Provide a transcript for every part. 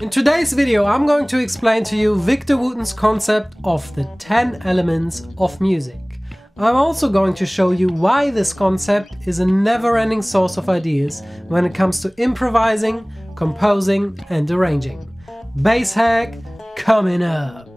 In today's video I'm going to explain to you Victor Wooten's concept of the 10 elements of music. I'm also going to show you why this concept is a never-ending source of ideas when it comes to improvising, composing and arranging. Bass hack coming up!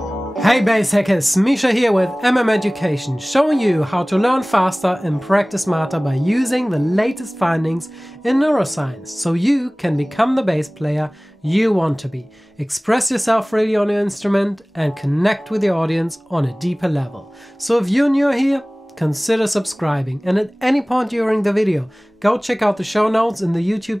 Hey bass hackers, Mischa here with MM Education, showing you how to learn faster and practice smarter by using the latest findings in neuroscience, so you can become the bass player you want to be, express yourself freely on your instrument and connect with your audience on a deeper level. So if you're new here, consider subscribing. And at any point during the video, go check out the show notes in the YouTube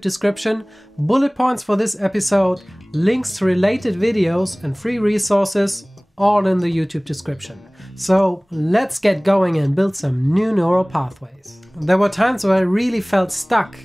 description, bullet points for this episode, links to related videos and free resources all in the YouTube description. So let's get going and build some new neural pathways. There were times where I really felt stuck.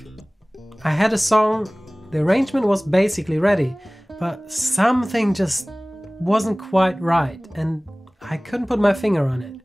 I had a song, the arrangement was basically ready, but something just wasn't quite right and I couldn't put my finger on it.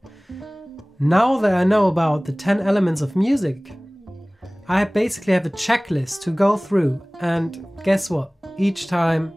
Now that I know about the 10 elements of music, I basically have a checklist to go through and guess what? Each time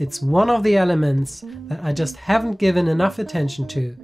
it's one of the elements that I just haven't given enough attention to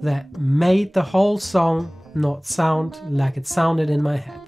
that made the whole song not sound like it sounded in my head.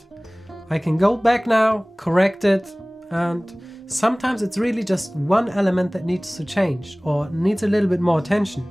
I can go back now, correct it, and sometimes it's really just one element that needs to change or needs a little bit more attention.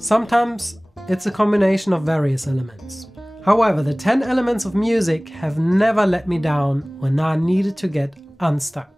Sometimes it's a combination of various elements. However, the 10 elements of music have never let me down when I needed to get unstuck.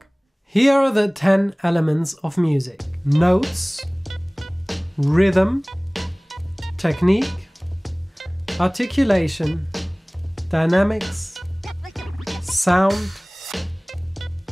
Here are the 10 elements of music. Notes, rhythm, technique, articulation, dynamics, sound,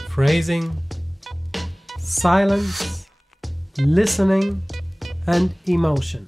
phrasing, silence, listening, and emotion.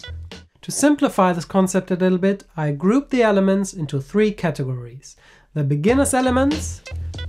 To simplify this concept a little bit, I group the elements into three categories. The beginner's elements,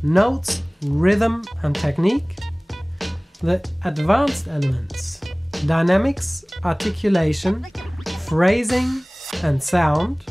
notes, rhythm and technique, the advanced elements, dynamics, articulation, phrasing and sound,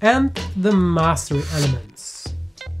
and the mastery elements,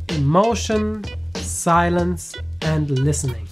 emotion, silence and listening.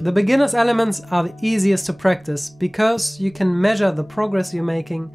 The beginner's elements are the easiest to practice because you can measure the progress you're making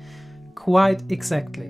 quite exactly.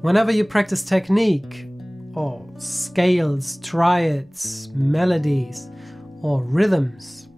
Whenever you practice technique, or scales, triads, melodies, or rhythms.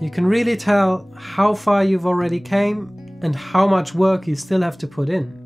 You can really tell how far you've already came and how much work you still have to put in.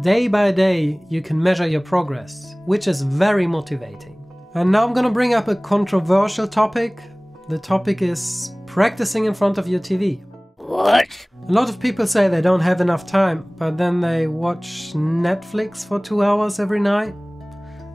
Day by day, you can measure your progress, which is very motivating. And now I'm gonna bring up a controversial topic. The topic is practicing in front of your TV. What? A lot of people say they don't have enough time, but then they watch Netflix for two hours every night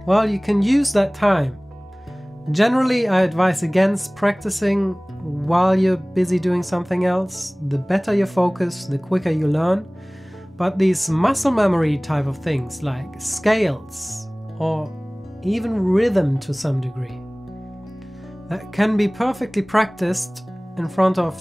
well, you can use that time. Generally, I advise against practicing while you're busy doing something else. The better your focus, the quicker you learn. But these muscle memory type of things, like scales or even rhythm to some degree, that can be perfectly practiced in front of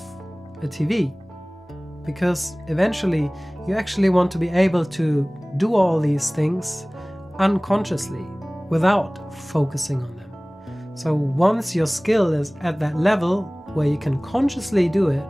a TV. Because eventually, you actually want to be able to do all these things unconsciously without focusing on them. So once your skill is at that level where you can consciously do it,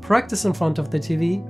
practice in front of the TV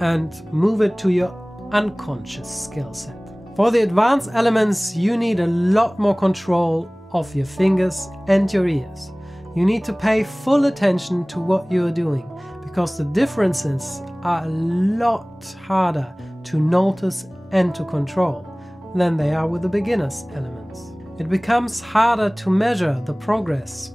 and move it to your unconscious skill set. For the advanced elements, you need a lot more control of your fingers and your ears. You need to pay full attention to what you're doing because the differences are a lot harder to notice and to control than they are with the beginner's elements. It becomes harder to measure the progress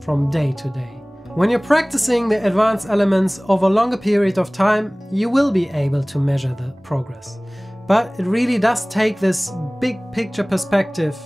from day to day. When you're practicing the advanced elements over a longer period of time, you will be able to measure the progress. But it really does take this big picture perspective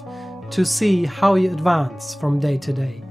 to see how you advance from day to day.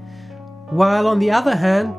While on the other hand,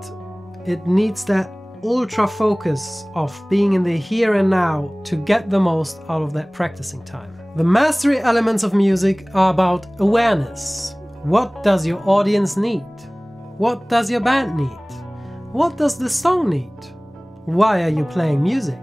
it needs that ultra focus of being in the here and now to get the most out of that practicing time. The mastery elements of music are about awareness. What does your audience need? What does your band need? What does the song need? Why are you playing music?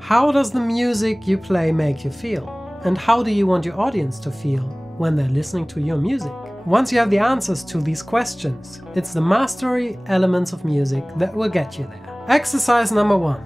How does the music you play make you feel? And how do you want your audience to feel when they're listening to your music? Once you have the answers to these questions, it's the mastery elements of music that will get you there. Exercise number one.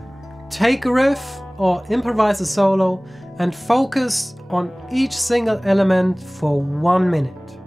Take a riff or improvise a solo and focus on each single element for one minute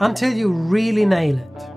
until you really nail it.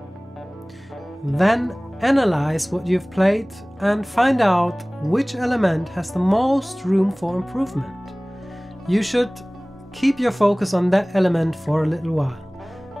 Then analyze what you've played and find out which element has the most room for improvement. You should keep your focus on that element for a little while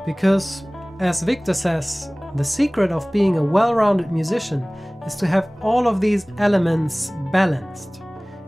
because, as Victor says, the secret of being a well rounded musician is to have all of these elements balanced.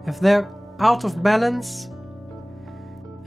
If they're out of balance,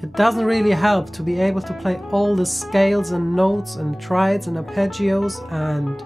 it doesn't really help to be able to play all the scales and notes and triads and arpeggios and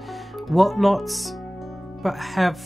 whatnots, but have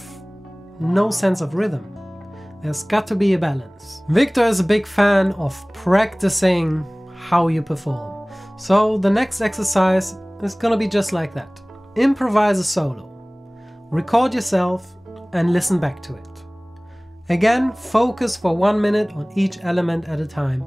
no sense of rhythm. There's got to be a balance. Victor is a big fan of practicing how you perform. So the next exercise is gonna be just like that. Improvise a solo. Record yourself and listen back to it. Again, focus for one minute on each element at a time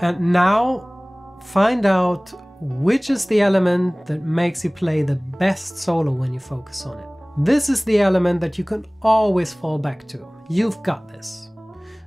and now find out which is the element that makes you play the best solo when you focus on it. This is the element that you can always fall back to. You've got this.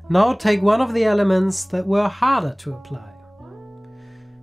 Now take one of the elements that were harder to apply.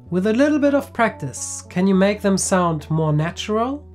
With a little bit of practice, can you make them sound more natural?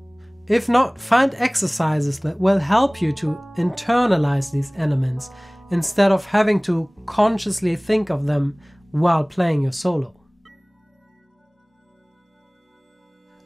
If not, find exercises that will help you to internalize these elements instead of having to consciously think of them while playing your solo.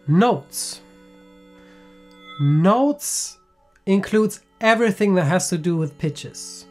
Notes. Notes includes everything that has to do with pitches.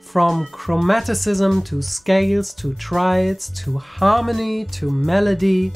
From chromaticism to scales to triads to harmony to melody,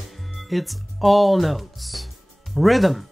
it's all notes. Rhythm.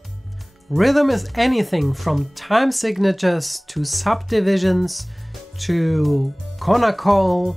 Rhythm is anything from time signatures to subdivisions to konnakol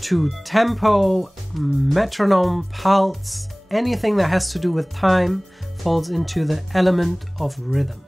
to tempo, metronome, pulse, anything that has to do with time falls into the element of rhythm.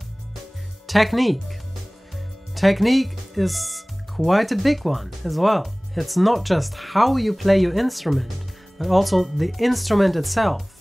Technique. Technique is quite a big one as well. It's not just how you play your instrument, but also the instrument itself.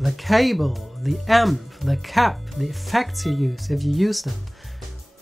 The cable, the amp, the cap, the effects you use if you use them.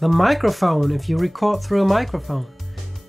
The microphone if you record through a microphone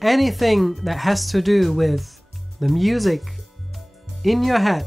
anything that has to do with the music in your head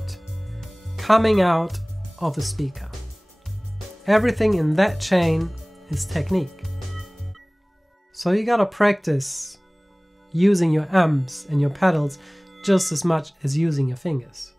coming out of a speaker. Everything in that chain is technique. So you gotta practice using your amps and your pedals just as much as using your fingers.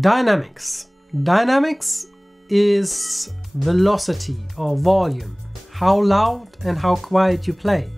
Dynamics. Dynamics is velocity or volume, how loud and how quiet you play.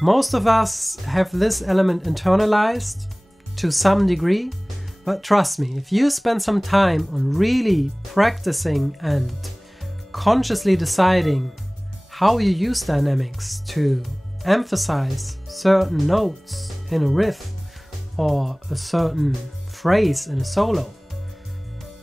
Most of us have this element internalized to some degree, but trust me, if you spend some time on really practicing and consciously deciding how you use dynamics to emphasize certain notes in a riff or a certain phrase in a solo,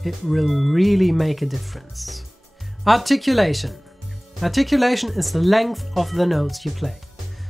it will really make a difference. Articulation. Articulation is the length of the notes you play.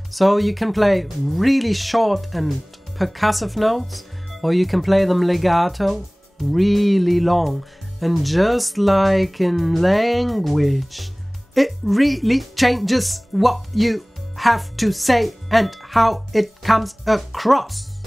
So you can play really short and percussive notes, or you can play them legato, really long. And just like in language, it really changes what you have to say and how it comes across.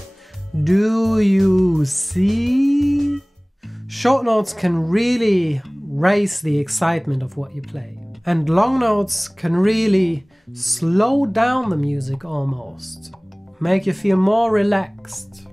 Do you see? Short notes can really raise the excitement of what you play. And long notes can really slow down the music almost, make you feel more relaxed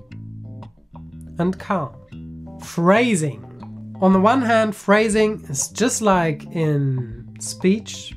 and calm. Phrasing. On the one hand, phrasing is just like in speech,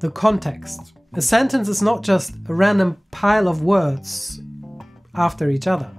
the context. A sentence is not just a random pile of words after each other.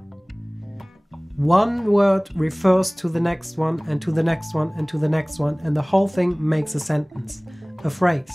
One word refers to the next one, and to the next one, and to the next one, and the whole thing makes a sentence, a phrase.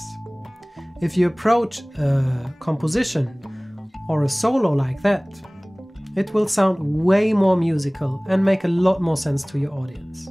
If you approach a composition or a solo like that, it will sound way more musical and make a lot more sense to your audience.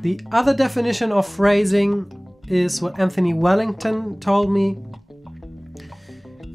The other definition of phrasing is what Anthony Wellington told me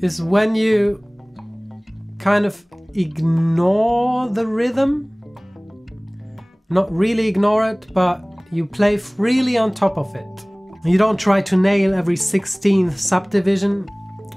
is when you kind of ignore the rhythm. Not really ignore it, but you play freely on top of it. You don't try to nail every 16th subdivision,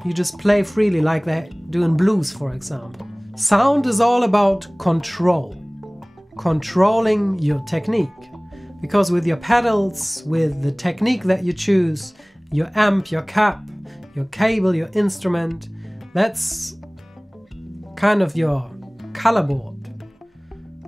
you just play freely like they do in blues, for example. Sound is all about control, controlling your technique. Because with your pedals, with the technique that you choose, your amp, your cap, your cable, your instrument, that's kind of your color board.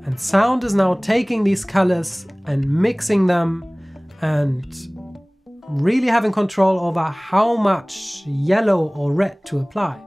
And sound is now taking these colors and mixing them and really having control over how much yellow or red to apply.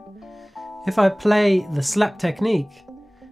If I play the slap technique,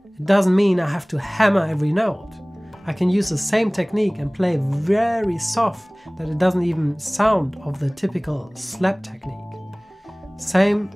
it doesn't mean I have to hammer every note. I can use the same technique and play very soft that it doesn't even sound of the typical slap technique. Same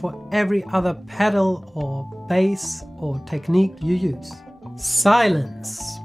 for every other pedal or bass or technique you use. Silence.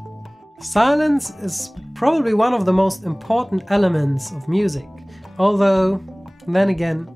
Silence is probably one of the most important elements of music, although, then again,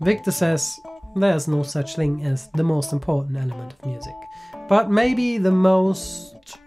Victor says there's no such thing as the most important element of music, but maybe the most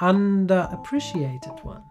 underappreciated one.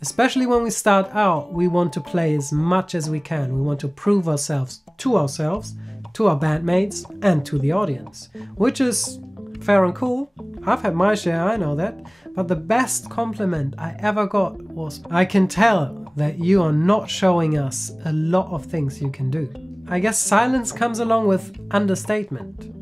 Especially when we start out, we want to play as much as we can. We want to prove ourselves to ourselves, to our bandmates, and to the audience, which is fair and cool. I've had my share, I know that. But the best compliment I ever got was I can tell that you are not showing us a lot of things you can do. I guess silence comes along with understatement.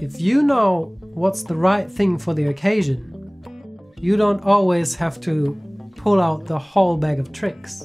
If you know what's the right thing for the occasion, you don't always have to pull out the whole bag of tricks.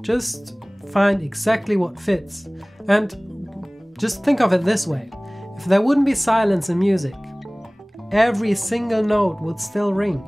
Just find exactly what fits and just think of it this way. If there wouldn't be silence in music, every single note would still ring.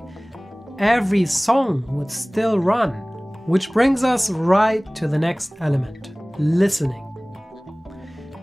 Every song would still run. Which brings us right to the next element listening.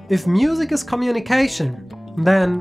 If music is communication, then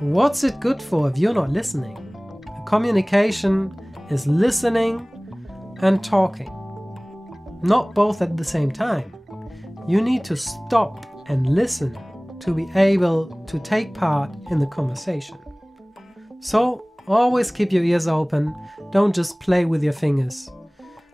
what's it good for if you're not listening? Communication is listening and talking, not both at the same time. You need to stop and listen to be able to take part in the conversation. So always keep your ears open, don't just play with your fingers.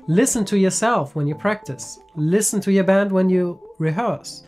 Listen to yourself when you practice, listen to your band when you rehearse,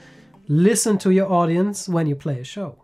listen to your audience when you play a show.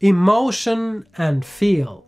Emotion and feel.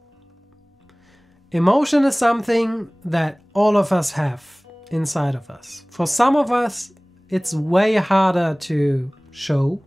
Emotion is something that all of us have inside of us. For some of us, it's way harder to show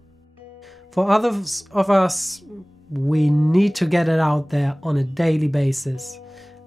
for others of us, we need to get it out there on a daily basis.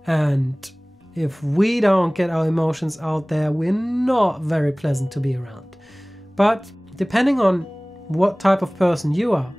And if we don't get our emotions out there, we're not very pleasant to be around. But depending on what type of person you are,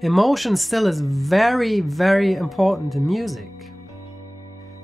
emotion still is very, very important in music.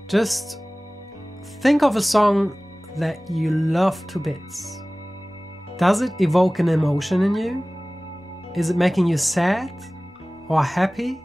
Just think of a song that you love to bits. Does it evoke an emotion in you? Is it making you sad or happy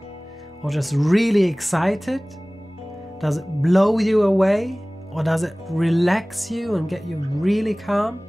or just really excited? Does it blow you away or does it relax you and get you really calm?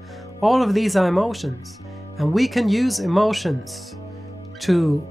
All of these are emotions, and we can use emotions to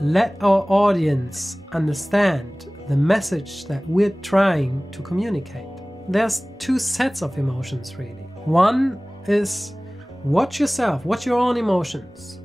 let our audience understand the message that we're trying to communicate. There's two sets of emotions, really. One is watch yourself, watch your own emotions.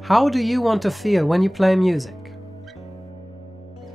How do you want to feel when you play music?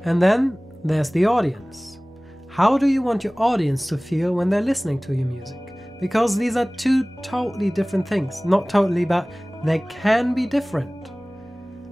And then there's the audience. How do you want your audience to feel when they're listening to your music? Because these are two totally different things. Not totally, but they can be different.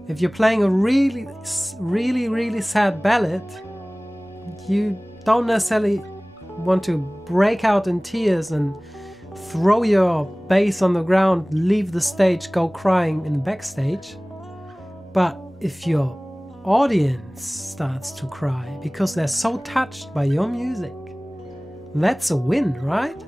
If you're playing a really, really, really sad ballad, you don't necessarily want to break out in tears and throw your bass on the ground, leave the stage, go crying in the backstage. But if your audience starts to cry because they're so touched by your music, that's a win, right?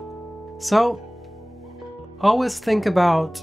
So always think about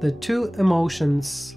the two emotions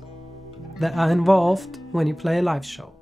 that are involved when you play a live show.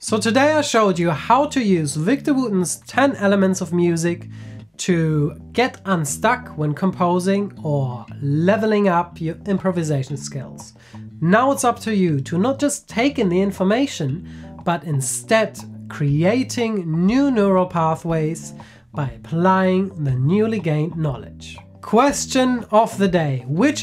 So today I showed you how to use Victor Wooten's 10 elements of music to get unstuck when composing or leveling up your improvisation skills. Now it's up to you to not just take in the information, but instead creating new neural pathways by applying the newly gained knowledge. Question of the day. Which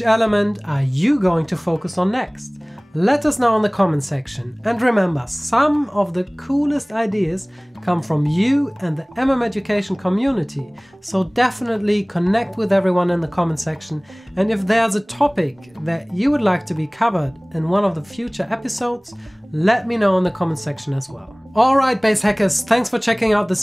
element are you going to focus on next? Let us know in the comment section. And remember, some of the coolest ideas come from you and the MM Education community. So definitely connect with everyone in the comment section. And if there's a topic that you would like to be covered in one of the future episodes, let me know in the comment section as well. Alright bass hackers, thanks for checking out this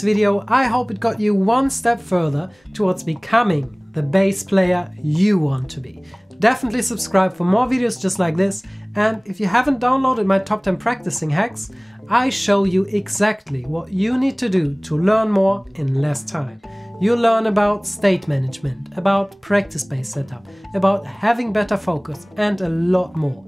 video. I hope it got you one step further towards becoming the bass player you want to be. Definitely subscribe for more videos just like this and if you haven't downloaded my top 10 practicing hacks, I show you exactly what you need to do to learn more in less time. You'll learn about state management, about practice space setup, about having better focus and a lot more.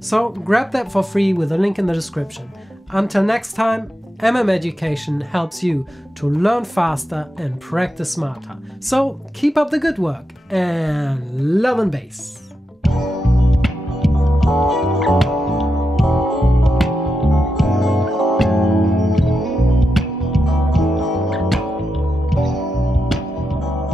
So grab that for free with a link in the description. Until next time, MM Education helps you to learn faster and practice smarter. So keep up the good work and love and bass. Thank you.